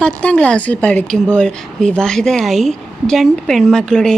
പത്താം ക്ലാസ്സിൽ പഠിക്കുമ്പോൾ വിവാഹിതയായി രണ്ട് പെൺമക്കളുടെ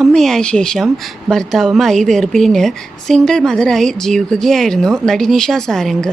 അമ്മയായ ശേഷം ഭർത്താവുമായി വേർപിരിഞ്ഞ് സിംഗിൾ മദറായി ജീവിക്കുകയായിരുന്നു നടി നിഷ സാരംഗ്.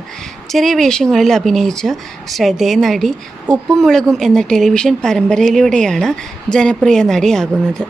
ചെറിയ വേഷങ്ങളിൽ അഭിനയിച്ച് ശ്രദ്ധേയ നടി ഉപ്പും മുളകും എന്ന ടെലിവിഷൻ പരമ്പരയിലൂടെയാണ് ജനപ്രിയ നടിയാകുന്നത്.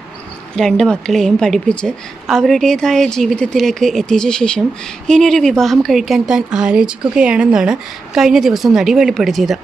രണ്ട് മക്കളെയും പഠിപ്പിച്ച് അവരുടേതായ ജീവിതത്തിലേക്ക് എത്തിച്ച ശേഷം ഇനിയൊരു വിവാഹം കഴിക്കാൻ താൻ ആലോചിക്കുകയാണെന്നാണ് കഴിഞ്ഞ ദിവസം നടി വെളിപ്പെടുത്തിയത്.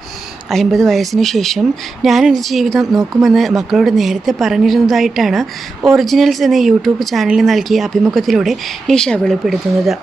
അമ്പത് വയസ്സിനു ശേഷം ഞാൻ എന്റെ ജീവിതം നോക്കുമെന്ന് മക്കളോട് നേരത്തെ പറഞ്ഞിരുന്നതായിട്ടാണ് ഒറിജിനൽസ് എന്ന യൂട്യൂബ് ചാനലിൽ നൽകിയ അഭിമുഖത്തിലൂടെ നിഷ വെളിപ്പെടുത്തുന്നത്.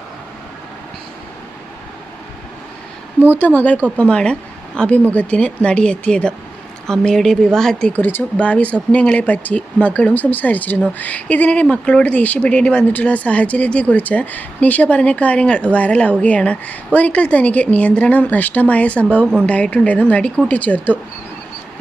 മൂത്ത മകൾക്കൊപ്പമാണ് അഭിമുഖത്തിന് നടി എത്തിയത് അമ്മയുടെ വിവാഹത്തെക്കുറിച്ചും ഭാവി സ്വപ്നങ്ങളെപ്പറ്റി മക്കളും സംസാരിച്ചിരുന്നു. ഇതിനിടെ മക്കളോട് ദേഷ്യപ്പെടേണ്ടി വന്നിട്ടുള്ള സാഹചര്യത്തെക്കുറിച്ച് നിഷ പറഞ്ഞ കാര്യങ്ങൾ വൈറലാവുകയാണ്. ഒരിക്കൽ തനിക്ക് നിയന്ത്രണം നഷ്ടമായ സംഭവം ഉണ്ടായിട്ടുണ്ടെന്നും നടി കൂട്ടിച്ചേർത്തു.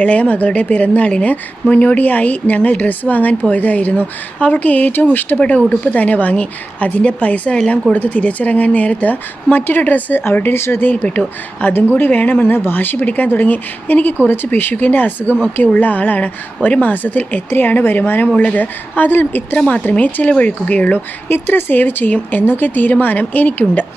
ഇളയ മകളുടെ പിറന്നാളിന് മുന്നോടിയായി ഞങ്ങൾ ഡ്രസ്സ് വാങ്ങാൻ പോയതായിരുന്നു. അവൾക്ക് ഏറ്റവും ഇഷ്ടപ്പെട്ട ഉടുപ്പ് തന്നെ വാങ്ങി. അതിന്റെ പൈസ എല്ലാം കൊടുത്ത് തിരിച്ചിറങ്ങാൻ നേരത്ത് മറ്റൊരു ഡ്രസ്സ് അവളുടെ ശ്രദ്ധയിൽപ്പെട്ടു. അതും കൂടി വേണമെന്ന് വാശി പിടിക്കാൻ തുടങ്ങി. എനിക്ക് കുറച്ച് പിശുക്കിന്റെ അസുഖം ഒക്കെ ഉള്ള ആളാണ്. ഒരു മാസത്തിൽ എത്രയാണ് വരുമാനം ഉള്ളത് അതിൽ ഇത്ര മാത്രമേ ചിലവഴിക്കുകയുള്ളൂ. ഇത്ര സേവ് ചെയ്യും എന്നൊക്കെ തീരുമാനം എനിക്കുണ്ട്.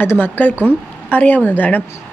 അത് മക്കൾക്കും അറിയാവുന്നതാണ്.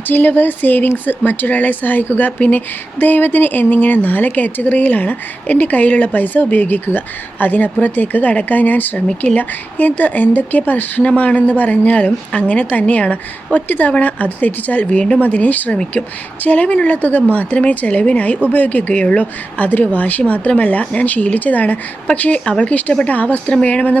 ചിലവ് സേവിങ്സ് മറ്റൊരാളെ സഹായിക്കുക പിന്നെ ദൈവത്തിന് എന്നിങ്ങനെ നാല് കാറ്റഗറിയിലാണ് എന്റെ കയ്യിലുള്ള പൈസ ഉപയോഗിക്കുക. അതിനപ്പുറത്തേക്ക് കടക്കാൻ ഞാൻ ശ്രമിക്കില്ല. എന്ത് എന്തൊക്കെ പ്രശ്നമാണെന്ന് പറഞ്ഞാലും അങ്ങനെ തന്നെയാണ്. ഒറ്റ തവണ അത് തെറ്റിച്ചാൽ വീണ്ടും അതിനെ ശ്രമിക്കും. ചെലവിനുള്ള തുക മാത്രമേ ചെലവിനായി ഉപയോഗിക്കുകയുള്ളൂ. അതൊരു വാശി മാത്രമല്ല ഞാൻ ശീലിച്ചതാണ്. പക്ഷേ അവൾക്ക് ഇഷ്ടപ്പെട്ട ആ വസ്ത്രം വേണമെന്ന്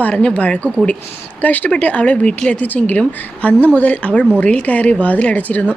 പറഞ്ഞ് വഴക്കുകൂടി കഷ്ടപ്പെട്ട് അവളെ വീട്ടിലെത്തിച്ചെങ്കിലും അന്നു മുതൽ അവൾ മുറിയിൽ കയറി വാതിലടച്ചിരുന്നു.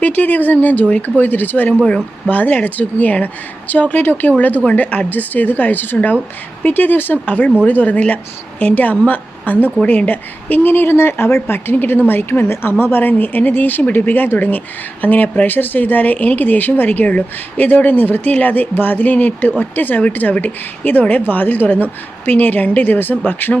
പിറ്റേ ദിവസം ഞാൻ ജോലിക്ക് പോയി തിരിച്ചു വരുമ്പോഴും വാതിൽ അടച്ചിരിക്കുകയാണ്. ചോക്ലേറ്റ് ഒക്കെ ഉള്ളതുകൊണ്ട് അഡ്ജസ്റ്റ് ചെയ്ത് കഴിച്ചിട്ടുണ്ടാവും. പിറ്റേ ദിവസം അവൾ മുറി തുറന്നില്ല. എന്റെ അമ്മ അന്ന് കൂടെയുണ്ട്. ഇങ്ങനെ ഇരുന്നാൽ അവൾ പട്ടിണി കിടന്ന് മരിക്കുമെന്ന് അമ്മ പറഞ്ഞ് എന്നെ ദേഷ്യം പിടിപ്പിക്കാൻ തുടങ്ങി. അങ്ങനെ പ്രഷർ ചെയ്താലേ എനിക്ക് ദേഷ്യം വരികയുള്ളൂ. ഇതോടെ നിവൃത്തിയില്ലാതെ വാതിലിനിട്ട് ഒറ്റ ചവിട്ട് ചവിട്ടി ഇതോടെ വാതിൽ തുറന്നു. പിന്നെ രണ്ട് ദിവസം ഭക്ഷണം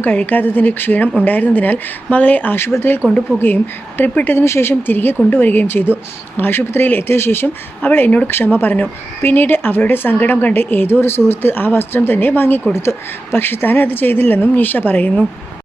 കഴിക്കാത്തതിന്റെ ക്ഷീണം ഉണ്ടായിരുന്നതിനാൽ മകളെ ആശുപത്രിയിൽ കൊണ്ടുപോകുകയും ട്രിപ്പ് ഇട്ടതിനു ശേഷം തിരികെ കൊണ്ടുവരികയും ചെയ്തു. ആശുപത്രിയിൽ എത്തിയ ശേഷം അവൾ എന്നോട് ക്ഷമ പറഞ്ഞു. പിന്നീട് അവളുടെ സങ്കടം കണ്ട് ഏതോ ഒരു സുഹൃത്ത് ആ വസ്ത്രം തന്നെ വാങ്ങിക്കൊടുത്തു. പക്ഷെ താൻ അത് ചെയ്തില്ലെന്നും നിഷ പറയുന്നു.